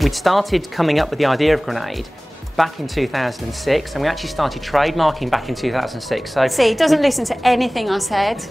We'd started coming up with the idea of grenade back in 2006 and we actually started trademarking back in 2006. So See, he doesn't listen to anything I said.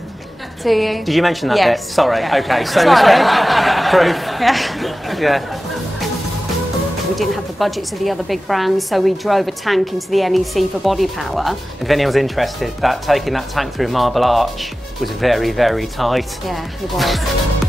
Do you? Did you mention that yes. bit? Sorry. Yeah. Okay. So Sorry. proof. Yeah. Yeah. We didn't have the budgets of the other big brands, so we drove a tank into the NEC for BodyPower. And if anyone's interested, that taking that tank through Marble Arch was very, very tight. Yeah, it was.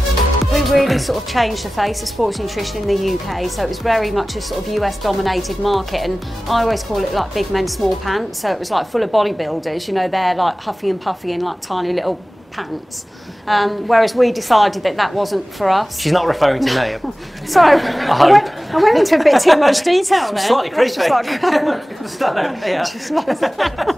We really sort of changed the face of sports nutrition in the UK, so it was very much a sort of US dominated market, and I always call it like big men, small pants. So it was like full of bodybuilders, you know, they're like huffy and puffy in like tiny little pants. Um, whereas we decided that that wasn't for us. She's not referring to me. So I, went, I went into a bit too much detail there. Slightly creepy. like-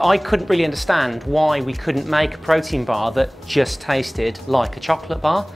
I couldn't really understand why we couldn't make a protein bar that just tasted like a chocolate bar.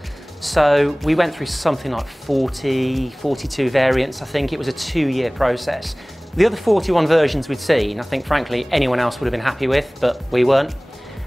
So we went through something like 40, 42 variants. I think it was a two year process. The other 41 versions we'd seen, I think frankly anyone else would have been happy with, but we weren't.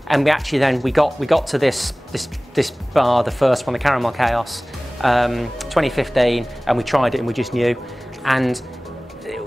And we actually then, we got, we got to this, this, this bar, the first one, the Caramel Chaos, um, 2015, and we tried it and we just knew. And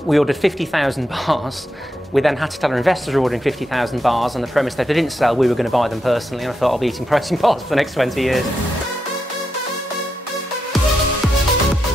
we ordered 50,000 bars. We then had to tell our investors we were ordering 50,000 bars on the premise that if they didn't sell, we were going to buy them personally. And I thought I'll be eating protein bars for the next 20 years.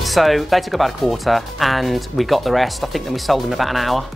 So they took about a quarter and we got the rest. I think then we sold them about an hour.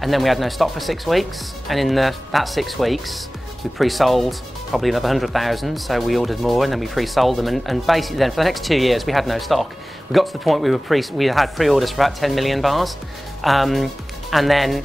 And then we had no stock for six weeks. And in the, that six weeks, we pre-sold probably another 100,000. So we ordered more and then we pre-sold them. And, and basically then for the next two years, we had no stock. We got to the point we, were pre, we had pre-orders for about 10 million bars. Um, and then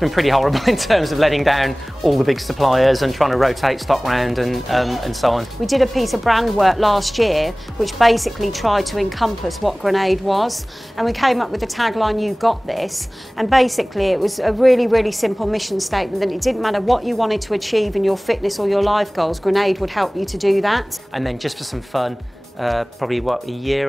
been pretty horrible in terms of letting down all the big suppliers and trying to rotate stock round and, um, and so on. We did a piece of brand work last year which basically tried to encompass what Grenade was and we came up with the tagline you got this and basically it was a really really simple mission statement that it didn't matter what you wanted to achieve in your fitness or your life goals Grenade would help you to do that. And then just for some fun, uh, probably what a year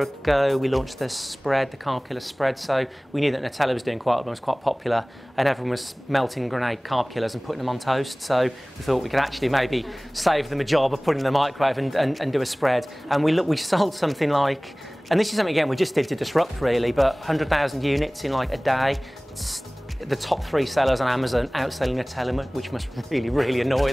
ago we launched the spread, the carb killer spread. So we knew that Nutella was doing quite well, it was quite popular, and everyone was melting grenade carb killers and putting them on toast. So we thought we could actually maybe save them a job of putting them in the microwave and, and, and do a spread. And we look, we sold something like, and this is something again we just did to disrupt really, but 100,000 units in like a day. It's the top three sellers on Amazon outselling Nutella, which must really, really annoy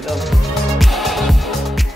them.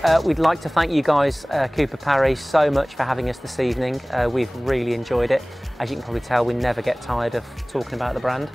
Uh, we'd like to thank you guys, uh, Cooper Parry, so much for having us this evening. Uh, we've really enjoyed it. As you can probably tell, we never get tired of talking about the brand.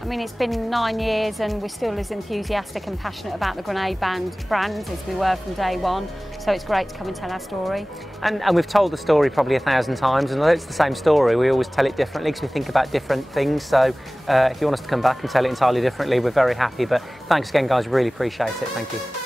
I mean it's been nine years and we're still as enthusiastic and passionate about the Grenade band brand as we were from day one so it's great to come and tell our story. And, and we've told the story probably a thousand times and it's the same story we always tell it differently because we think about different things so uh, if you want us to come back and tell it entirely differently we're very happy but thanks again guys really appreciate it thank you.